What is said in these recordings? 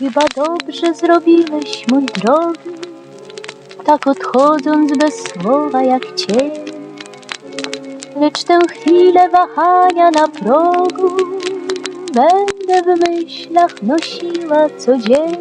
Chyba dobrze zrobiłeś, mój drogi, tak odchodząc bez słowa jak cień. Lecz tę chwilę wahania na progu będę w myślach nosiła co dzień.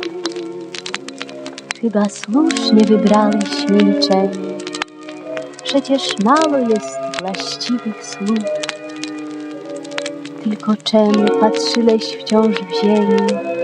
Chyba słusznie wybrałeś milczenie, przecież mało jest właściwych słów. Tylko czemu patrzyłeś wciąż w ziemię,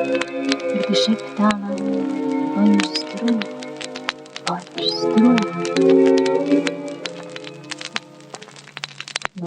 gdy szeptałam, bądź zdrów, bądź zdrów.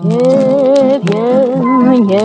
Nie wiem, nie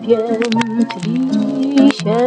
wiem, tli się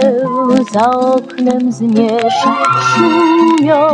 za oknem zmiesza, szumią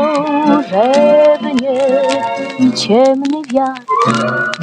żebnie i ciemny wiatr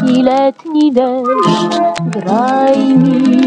i letni deszcz. Graj mi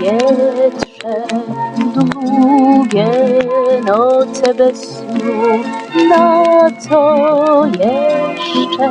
wietrze, długie noce bez snu, na co jeszcze?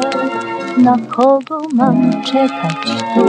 Na kogo mam czekać tu?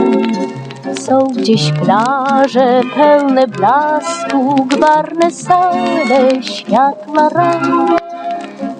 Są gdzieś plaże pełne blasku, gwarne sale światła ran.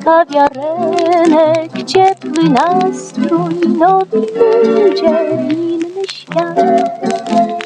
Kawiarenek, ciepły nastrój, nowi ludzie, inny świat.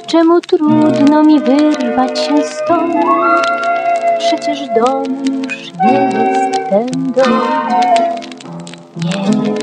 Czemu trudno mi wyrwać się stąd? Przecież dom już nie jest ten dom. Nie wiem,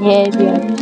nie wiem.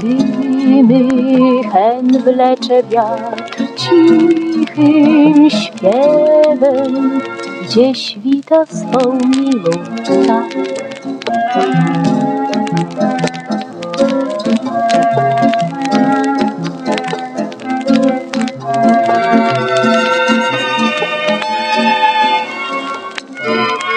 Dymy hen wlecze wiatr cichym śpiewem, gdzieś wita swą miłą.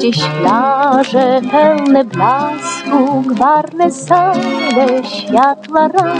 Gdzieś plaże pełne blasku, gwarne sale światła ran.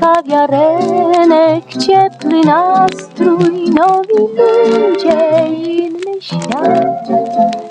Kawiarenek, ciepły nastrój, nowi ludzie, inny świat.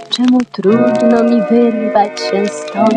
Czemu trudno mi wyrwać się stąd?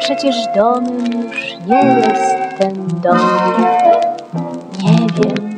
Przecież domem już nie jest ten dom. Nie wiem,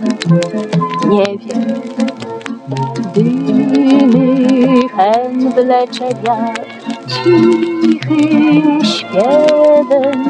hen wlecze wiatr cichym śpiewem,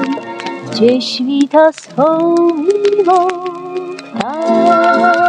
gdzieś wita swą miłą tak.